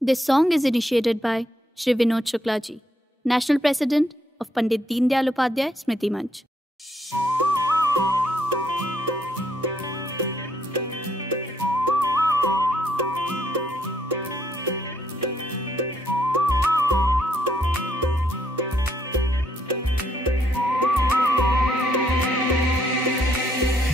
This song is initiated by Shri Vinod Shuklaji, National President of Pandit Deen Dayal Upadhyay Smriti Manch.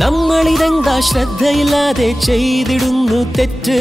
നമ്മളിതെന്താ ശ്രദ്ധയില്ലാതെ ചെയ്തിടുന്നു തെറ്റ്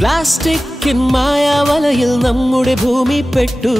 പ്ലാസ്റ്റിക്കിൻ മായാവലയിൽ നമ്മുടെ ഭൂമി പെട്ടു.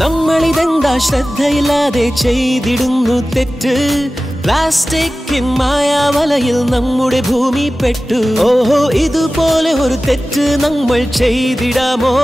നമ്മളിതെന്താ ശ്രദ്ധയില്ലാതെ ചെയ്തിടുന്നു തെറ്റ്? പ്ലാസ്റ്റിക്കിൻ മായാവലയിൽ നമ്മുടെ ഭൂമി പെട്ടു. ഓഹോ ഇതുപോലെ ഒരു തെറ്റ് നമ്മൾ ചെയ്തിടാമോ?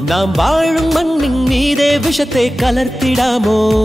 നാം വാഴും മണ്ണിൻ മീതെ വിഷത്തെ കലർത്തിടാമോ?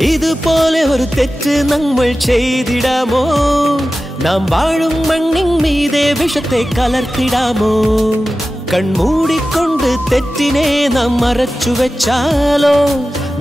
ഇതുപോലെ ഒരു തെറ്റ് നമ്മൾ ചെയ്തിടാമോ? നാം വാഴും മണ്ണിൻ മീതെ വിഷത്തെ കലർത്തിടാമോ? കൺമൂടിക്കൊണ്ട് തെറ്റിനെ നാം മറച്ചു വെച്ചാലോ?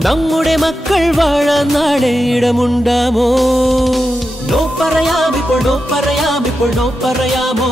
നമ്മുടെ മക്കൾ വാഴാൻ നാളെ ഇടമുണ്ടാമോ? നോ പറയാമിപ്പോൾ നോ പറയാമിപ്പോൾ നോ പറയാമോ?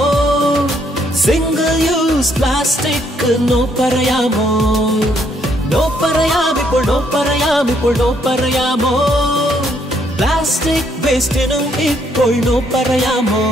സിംഗിൾ യൂസ് പ്ലാസ്റ്റിക് നോ പറയാമോ? നോ പറയാമിപ്പോൾ നോ പറയാമിപ്പോൾ നോ പറയാമോ പ്ലാസ്റ്റിക് വേസ്റ്റിനും ഇപ്പോൾ നോ പറയാമോ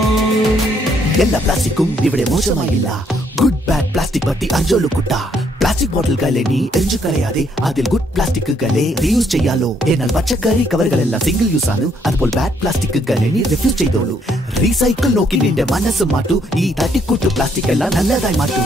എല്ലാ പ്ലാസ്റ്റിക്കും ഇവിടെ മോശമായില്ല ഗുഡ് ബാഡ് പ്ലാസ്റ്റിക് പറ്റി അഞ്ചോലു കുട്ട പ്ലാസ്റ്റിക് ബോട്ടിൽകളെ നീ എറിഞ്ഞു കളയാതെ അതിൽ ഗുഡ് പ്ലാസ്റ്റിക്കുകളെ റീയൂസ് ചെയ്യാലോ എന്നാൽ പച്ചക്കറി കവറുകളെല്ലാം സിംഗിൾ യൂസ് ആണ് അതുപോലെ ബാഡ് പ്ലാസ്റ്റിക്കുകളെ നീ റിഫ്യൂസ് ചെയ്തോളൂ റീസൈക്കിൾ നോക്കി നിന്റെ മനസ്സ് മാറ്റൂ ഈ തട്ടിക്കൂട്ട് പ്ലാസ്റ്റിക് എല്ലാം നല്ലതായി മാറ്റൂ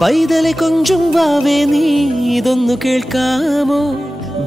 പൈതലെ കൊഞ്ചും വാവേ നീ ഇതൊന്നു കേൾക്കാമോ?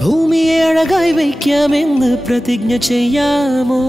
ഭൂമിയെ അഴകായി വയ്ക്കാമെന്ന് പ്രതിജ്ഞ ചെയ്യാമോ?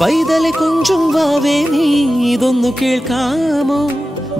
പൈതലെ കൊഞ്ചും വാവേ നീ ഇതൊന്നു കേൾക്കാമോ?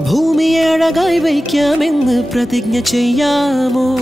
ഭൂമിയെ അഴകായി വയ്ക്കാമെന്ന് പ്രതിജ്ഞ ചെയ്യാമോ?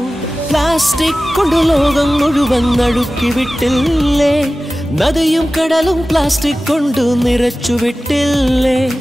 പ്ലാസ്റ്റിക് കൊണ്ട് ലോകം മുഴുവൻ നടുക്കി വിട്ടില്ലേ? നദിയും കടലും പ്ലാസ്റ്റിക് കൊണ്ട് നിറച്ചു വിട്ടില്ലേ?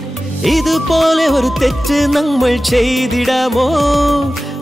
ഇതുപോലെ ഒരു തെറ്റ് നമ്മൾ ചെയ്തിടാമോ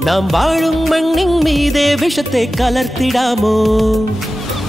നാം വാഴും മണ്ണിൻ മീതെ വിഷത്തെ കലർത്തിടാമോ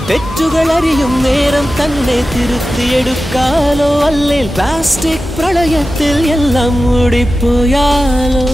തെറ്റുകൾ അറിയും നേരം തന്നെ തിരുത്തിയെടുക്കാലോ അല്ലേ പ്ലാസ്റ്റിക് പ്രളയത്തിൽ എല്ലാം മൂടിപ്പോയാലോ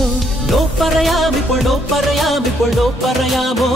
നോ പറയാമിപ്പോൾ നോ പറയാമിപ്പോൾ നോ പറയാമോ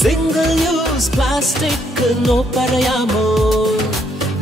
സിംഗിൾ യൂസ് പ്ലാസ്റ്റിക് നോ പറയാമോ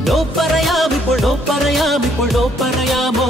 നോ പറയാമിപ്പോൾ നോ പറയാം ഇപ്പോഴോ പറയാമോ?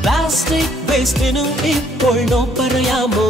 പ്ലാസ്റ്റിക് വേസ്റ്റിനു ഇപ്പോഴോ പറയാമോ?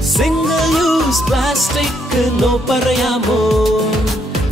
സിംഗിൾ യൂസ് പ്ലാസ്റ്റിക് നോ പറയാമോ?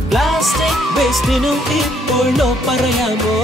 പ്ലാസ്റ്റിക് വേസ്റ്റിനു ഇപ്പോഴോ പറയാമോ?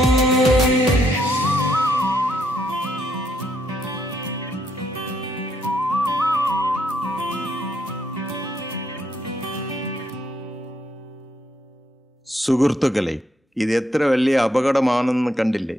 സുഹൃത്തുക്കളെ ഇത് എത്ര വലിയ അപകടമാണെന്ന് കണ്ടില്ലേ?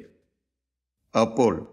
അപ്പോൾ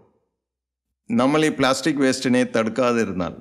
നമ്മൾ ഈ പ്ലാസ്റ്റിക് വേസ്റ്റിനെ തടുക്കാതിരുന്നാൽ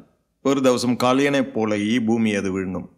ഒരു ദിവസം കാളിയനെ പോലെ ഈ ഭൂമി അത് വിഴുങ്ങും.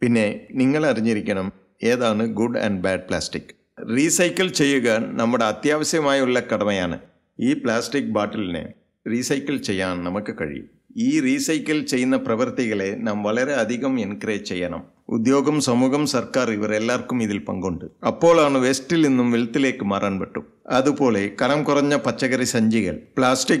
പിന്നെ നിങ്ങൾ അറിഞ്ഞിരിക്കണം ഏതാണ് good and bad plastic recycle ചെയ്യുക നമ്മുടെ അത്യാവശ്യമായുള്ള കടമയാണ്. ഈ പ്ലാസ്റ്റിക് ബാട്ടിലിനെ റീസൈക്കിൾ ചെയ്യാൻ നമുക്ക് കഴിയും. ഈ റീസൈക്കിൾ ചെയ്യുന്ന പ്രവൃത്തികളെ നാം വളരെ അധികം എൻകറേജ് ചെയ്യണം. ഉദ്യോഗം സമൂഹം സർക്കാർ ഇവർ എല്ലാവർക്കും ഇതിൽ പങ്കുണ്ട്. അപ്പോഴാണ് വെസ്റ്റിൽ നിന്നും വെൽത്തിലേക്ക് മാറാൻ പറ്റും. അതുപോലെ കനം കുറഞ്ഞ പച്ചക്കറി സഞ്ചികൾ പ്ലാസ്റ്റിക്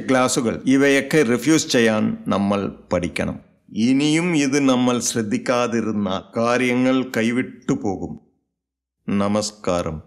ഗ്ലാസുകൾ ഇവയൊക്കെ റിഫ്യൂസ് ചെയ്യാൻ നമ്മൾ പഠിക്കണം. ഇനിയും ഇത് നമ്മൾ ശ്രദ്ധിക്കാതിരുന്ന കാര്യങ്ങൾ കൈവിട്ടു പോകും. നമസ്കാരം.